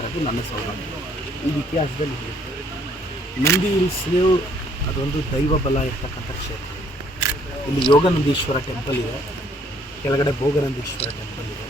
ಇರೋದು ನನ್ನ ಸೌಲಭ್ಯ. ಇದು ಇತಿಹಾಸದಲ್ಲಿ. ನಂದಿ ಹಿಲ್ಸ್ಗೆ ಅದೊಂದು ದೈವ ಬಲ ಇರ್ತಕ್ಕಂಥ ಕ್ಷೇತ್ರ. ಇಲ್ಲಿ ಯೋಗನಂದೀಶ್ವರ ಟೆಂಪಲ್ ಇದೆ. ಕೆಳಗಡೆ ಭೋಗನಂದೀಶ್ವರ ಟೆಂಪಲ್ ಇದೆ.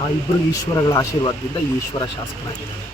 ಆ ಇಬ್ಬರು ಈಶ್ವರಗಳ ಆಶೀರ್ವಾದದಿಂದ ಈಶ್ವರ ಶಾಸಕನಾಗಿದ್ದಾರೆ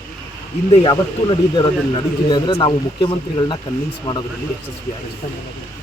ಹಿಂದೆ ಯಾವತ್ತೂ ನಡೀದೇ ಇರೋದ್ರಲ್ಲಿ ನಡೀತಿದೆ ಅಂದರೆ ನಾವು ಮುಖ್ಯಮಂತ್ರಿಗಳನ್ನ ಕನ್ವಿನ್ಸ್ ಮಾಡೋದ್ರಲ್ಲಿ ಯಶಸ್ವಿ ಆಗಿರ್ತಾರೆ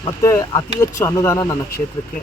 ಮತ್ತು ಅತಿ ಹೆಚ್ಚು ಅನುದಾನ ನನ್ನ ಕ್ಷೇತ್ರಕ್ಕೆ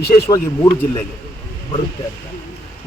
ವಿಶೇಷವಾಗಿ ಮೂರು ಜಿಲ್ಲೆಗೆ ಬರುತ್ತೆ ಅಂತ.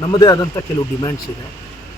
ನಮ್ಮದೇ ಆದಂಥ ಕೆಲವು ಡಿಮ್ಯಾಂಡ್ಸ್ ಇದೆ.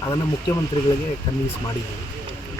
ಅದನ್ನು ಮುಖ್ಯಮಂತ್ರಿಗಳಿಗೆ ಕನ್ವಿನ್ಸ್ ಮಾಡಿದ್ದೀವಿ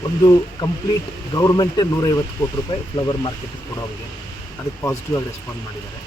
ಒಂದು ಕಂಪ್ಲೀಟ್ ಗೌರ್ಮೆಂಟೇ ನೂರೈವತ್ತು ಕೋಟಿ ರೂಪಾಯಿ ಫ್ಲವರ್ ಮಾರ್ಕೆಟಿಗೆ ಕೊಡೋರಿಗೆ ಅದಕ್ಕೆ ಪಾಸಿಟಿವ್ ಆಗಿ ರೆಸ್ಪಾಂಡ್ ಮಾಡಿದ್ದಾರೆ.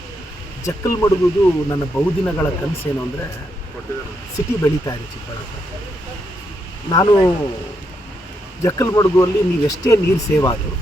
ಜಕ್ಕಲ್ ಮಡಗುದು ನನ್ನ ಬಹುದಿನಗಳ ಕನಸೇನು ಅಂದರೆ ಸಿಟಿ ಬೆಳೀತಾ ಇದೆ ಚಿಕ್ಕಬಳ್ಳಾಪುರ. ನಾನು ಜಕ್ಕಲ್ ಮಡುಗುವಲ್ಲಿ ನೀವು ಎಷ್ಟೇ ನೀರು ಸೇವ್ ಆದರೂ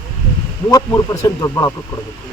ಮೂವತ್ತ್ಮೂರು ಪರ್ಸೆಂಟ್ ದೊಡ್ಡಬಳ್ಳಾಪುರ ಕೊಡಬೇಕು.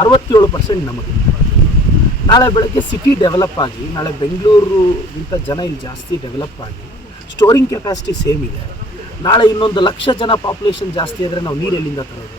ಅರವತ್ತೇಳು ಪರ್ಸೆಂಟ್ ನಮಗೆ. ನಾಳೆ ಬೆಳಗ್ಗೆ ಸಿಟಿ ಡೆವಲಪ್ ಆಗಿ, ನಾಳೆ ಬೆಂಗಳೂರುಗಿಂತ ಜನ ಇಲ್ಲಿ ಜಾಸ್ತಿ ಡೆವಲಪ್ ಆಗಿ ಸ್ಟೋರಿಂಗ್ ಕೆಪಾಸಿಟಿ ಸೇಮ್ ಇದೆ. ನಾಳೆ ಇನ್ನೊಂದು ಲಕ್ಷ ಜನ ಪಾಪ್ಯುಲೇಷನ್ ಜಾಸ್ತಿ ಆದರೆ ನಾವು ನೀರು ಎಲ್ಲಿಂದ ತರೋದು?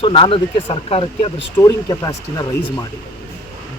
ಸೊ ನಾನು ಅದಕ್ಕೆ ಸರ್ಕಾರಕ್ಕೆ ಅದ್ರ ಸ್ಟೋರಿಂಗ್ ಕೆಪಾಸಿಟಿನ ರೈಸ್ ಮಾಡಿ.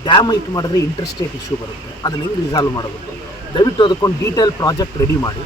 ಡ್ಯಾಮ್ ಇಟ್ಟು ಮಾಡಿದ್ರೆ ಇಂಟ್ರೆಸ್ಟೇಟ್ ಇಶ್ಯೂ ಬರುತ್ತೆ. ಅದನ್ನ ಹೆಂಗೆ ರಿಸಾಲ್ವ್ ಮಾಡಬೇಕು ದಯವಿಟ್ಟು ಅದಕ್ಕೊಂದು ಡೀಟೇಲ್ ಪ್ರಾಜೆಕ್ಟ್ ರೆಡಿ ಮಾಡಿ.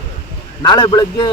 ನಾಳೆ ಬೆಳಗ್ಗೆ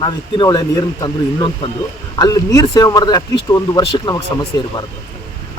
ನಾವು ಎತ್ತಿನ ಒಳ್ಳೆ ನೀರನ್ನು ತಂದರು, ಇನ್ನೊಂದು ತಂದರು. ಅಲ್ಲಿ ನೀರು ಸೇವ್ ಮಾಡಿದ್ರೆ ಅಟ್ಲೀಸ್ಟ್ ಒಂದು ವರ್ಷಕ್ಕೆ ನಮಗೆ ಸಮಸ್ಯೆ ಇರಬಾರ್ದು.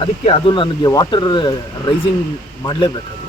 ಅದಕ್ಕೆ ಅದು ನನಗೆ ವಾಟರ್ ರೈಸಿಂಗ್ ಮಾಡಲೇಬೇಕದು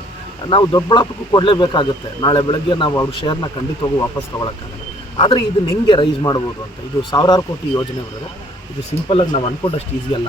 ನಾವು ದೊಡ್ಡಬಳ್ಳಾಪುರಕ್ಕೂ ಕೊಡಲೇಬೇಕಾಗುತ್ತೆ. ನಾಳೆ ಬೆಳಗ್ಗೆ ನಾವು ಅವ್ರ ಶೇರ್ನ ಖಂಡಿತವಾಗೂ ವಾಪಸ್ ತೊಗೊಳಕ್ಕಾಗಲ್ಲ. ಆದರೆ ಇದನ್ನ ಹೆಂಗೆ ರೈಸ್ ಮಾಡ್ಬೋದು ಅಂತ, ಇದು ಸಾವಿರಾರು ಕೋಟಿ ಯೋಜನೆ ಬರೋದು. ಇದು ಸಿಂಪಲಾಗಿ ನಾವು ಅಂದ್ಕೊಂಡಷ್ಟು ಈಸಿ ಅಲ್ಲ.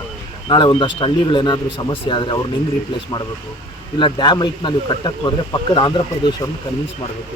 ನಾಳೆ ಒಂದಷ್ಟು ಹಳ್ಳಿಗಳೇನಾದರೂ ಸಮಸ್ಯೆ ಆದರೆ ಅವ್ರನ್ನ ಹೆಂಗೆ ರೀಪ್ಲೇಸ್ ಮಾಡಬೇಕು? ಇಲ್ಲ ಡ್ಯಾಮ್ ಐಟ್ನ ನೀವು ಕಟ್ಟಕ್ಕೆ ಹೋದರೆ ಪಕ್ಕದ ಆಂಧ್ರ ಪ್ರದೇಶವನ್ನು ಕನ್ವಿನ್ಸ್ ಮಾಡಬೇಕು.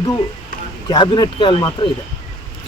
ಇದು ಕ್ಯಾಬಿನೆಟ್ ಕ್ಯಾಲ್ ಮಾತ್ರ ಇದೆ.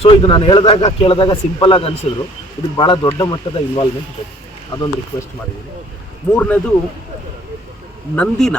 ಸೊ ಇದು ನಾನು ಹೇಳಿದಾಗ, ಕೇಳಿದಾಗ ಸಿಂಪಲಾಗಿ ಅನಿಸಿದ್ರು. ಇದಕ್ಕೆ ಭಾಳ ದೊಡ್ಡ ಮಟ್ಟದ ಇನ್ವಾಲ್ವ್ಮೆಂಟ್ ಇದೆ. ಅದೊಂದು ರಿಕ್ವೆಸ್ಟ್ ಮಾಡಿದ್ದೀನಿ. ಮೂರನೇದು ನಂದಿನ.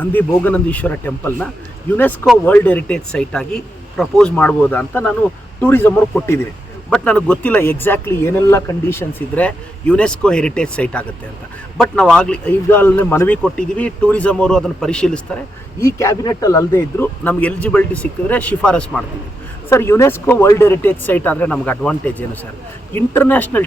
ನಂದಿ ಭೋಗನಂದೀಶ್ವರ ಟೆಂಪಲ್ನ ಯುನೆಸ್ಕೋ ವರ್ಲ್ಡ್ ಹೆರಿಟೇಜ್ ಸೈಟ್ ಆಗಿ ಪ್ರಪೋಸ್ ಮಾಡ್ಬೋದಾ ಅಂತ ನಾನು ಟೂರಿಸಮ್ ಅವ್ರಿಗೆ ಕೊಟ್ಟಿದ್ದೀನಿ. ಬಟ್ ನನಗೆ ಗೊತ್ತಿಲ್ಲ ಎಕ್ಸಾಕ್ಟ್ಲಿ ಏನೆಲ್ಲ ಕಂಡೀಷನ್ಸ್ ಇದ್ದರೆ ಯುನೆಸ್ಕೋ ಹೆರಿಟೇಜ್ ಸೈಟ್ ಆಗುತ್ತೆ ಅಂತ. ಬಟ್ ನಾವು ಆಗಲಿ ಈಗಾಗಲೇ ಮನವಿ ಕೊಟ್ಟಿದ್ದೀವಿ ಟೂರಿಸಮ್ ಅವರು ಅದನ್ನು ಪರಿಶೀಲಿಸ್ತಾರೆ. ಈ ಕ್ಯಾಬಿನೆಟ್ಟಲ್ಲಿ ಅಲ್ಲದೆ ಇದ್ದರೂ ನಮ್ಗೆ ಎಲಿಜಿಬಿಲಿಟಿ ಸಿಕ್ಕಿದ್ರೆ ಶಿಫಾರಸ್ ಮಾಡ್ತೀವಿ. Sir UNESCO world heritage site ಆದರೆ ನಮ್ಗೆ ಅಡ್ವಾಂಟೇಜ್ ಏನು ಸರ್ ಇಂಟರ್ನ್ಯಾಷನಲ್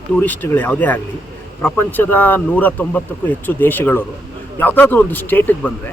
ಟೂರಿಸ್ಟ್ಗಳು ಯಾವುದೇ ಆಗಲಿ, ಪ್ರಪಂಚದ ನೂರ ತೊಂಬತ್ತಕ್ಕೂ ಹೆಚ್ಚು ದೇಶಗಳವರು, ಯಾವುದಾದ್ರೂ ಒಂದು ಸ್ಟೇಟಿಗೆ ಬಂದರೆ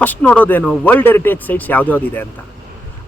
ಫಸ್ಟ್ ನೋಡೋದೇನು ವರ್ಲ್ಡ್ ಹೆರಿಟೇಜ್ ಸೈಟ್ಸ್ ಯಾವ್ದ್ಯಾವ್ದಿದೆ ಅಂತ.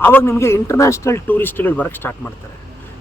ಆವಾಗ ನಿಮಗೆ ಇಂಟರ್ನ್ಯಾಷನಲ್ ಟೂರಿಸ್ಟ್ಗಳು ಬರೋಕ್ಕೆ ಸ್ಟಾರ್ಟ್ ಮಾಡ್ತಾರೆ.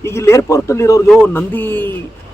ಈಗ ಇಲ್ಲಿ ಏರ್ಪೋರ್ಟಲ್ಲಿರೋರಿಗೆ ನಂದಿ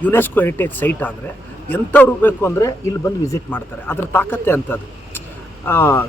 ಯುನೆಸ್ಕೋ ಹೆರಿಟೇಜ್ ಸೈಟ್ ಆದರೆ ಎಂಥವ್ರು ಬೇಕು ಅಂದರೆ ಇಲ್ಲಿ ಬಂದು ವಿಸಿಟ್ ಮಾಡ್ತಾರೆ. ಅದ್ರ ತಾಕತ್ತೆ ಅಂಥದ್ದು.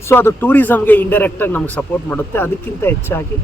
ಸೊ ಅದು ಟೂರಿಸಮ್ಗೆ ಇಂಡೈರೆಕ್ಟಾಗಿ ನಮಗೆ ಸಪೋರ್ಟ್ ಮಾಡುತ್ತೆ. ಅದಕ್ಕಿಂತ ಹೆಚ್ಚಾಗಿ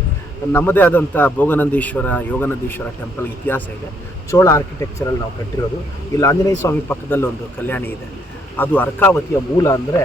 ನಮ್ಮದೇ ಆದಂಥ ಭೋಗನಂದೀಶ್ವರ, ಯೋಗನಂದೀಶ್ವರ ಟೆಂಪಲ್ ಇತಿಹಾಸ ಇದೆ. ಚೋಳ ಆರ್ಕಿಟೆಕ್ಚರಲ್ಲಿ ನಾವು ಕಟ್ಟಿರೋದು. ಇಲ್ಲಿ ಆಂಜನೇಯ ಸ್ವಾಮಿ ಪಕ್ಕದಲ್ಲಿ ಒಂದು ಕಲ್ಯಾಣಿ ಇದೆ. ಅದು ಅರ್ಕಾವತಿಯ ಮೂಲ ಅಂದರೆ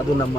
ಅದು ನಮ್ಮ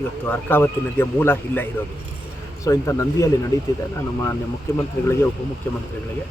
ಇವತ್ತು ಅರ್ಕಾವತಿ ನದಿಯ ಮೂಲ ಇಲ್ಲ ಇರೋದು. ಸೊ ಇಂಥ ನಂದಿಯಲ್ಲಿ ನಡೀತಿದೆ. ನಾನು ಮಾನ್ಯ ಮುಖ್ಯಮಂತ್ರಿಗಳಿಗೆ ಉಪಮುಖ್ಯಮಂತ್ರಿಗಳಿಗೆ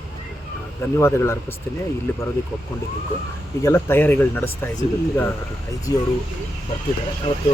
ಧನ್ಯವಾದಗಳು ಅರ್ಪಿಸ್ತೀನಿ. ಇಲ್ಲಿ ಬರೋದಕ್ಕೆ ಒಪ್ಕೊಂಡಿದ್ದಕ್ಕೂ. ಈಗೆಲ್ಲ ತಯಾರಿಗಳು ನಡೆಸ್ತಾ ಇದ್ದೀವಿ. ಈಗ ಐ ಜಿ ಅವರು ಬರ್ತಿದ್ದಾರೆ. ಅವತ್ತು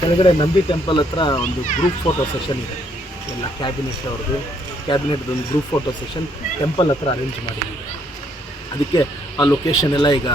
ಕೆಳಗಡೆ ನಂದಿ ಟೆಂಪಲ್ ಹತ್ರ ಒಂದು ಗ್ರೂಪ್ ಫೋಟೋ ಸೆಷನ್ ಇದೆ. ಎಲ್ಲ ಕ್ಯಾಬಿನೆಟ್ ಅವ್ರದ್ದು. ಕ್ಯಾಬಿನೆಟ್ದು ಒಂದು ಗ್ರೂಪ್ ಫೋಟೋ ಸೆಷನ್ ಟೆಂಪಲ್ ಹತ್ರ ಅರೇಂಜ್ ಮಾಡಿದ್ದೀವಿ. ಅದಕ್ಕೆ ಆ ಲೊಕೇಶನ್ ಎಲ್ಲ ಈಗ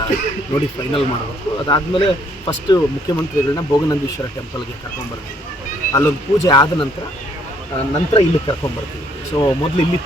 ನೋಡಿ ಫೈನಲ್ ಮಾಡಬೇಕು ಅದಾದಮೇಲೆ ಫಸ್ಟು ಮುಖ್ಯಮಂತ್ರಿಗಳನ್ನ ಭೋಗನಂದೀಶ್ವರ ಟೆಂಪಲ್ಗೆ ಕರ್ಕೊಂಬರ್ತೀವಿ ಅಲ್ಲೊಂದು ಪೂಜೆ ಆದ ನಂತರ ನಂತರ ಇಲ್ಲಿ ಕರ್ಕೊಂಬರ್ತೀವಿ ಸೊ ಮೊದಲು ಇಲ್ಲಿ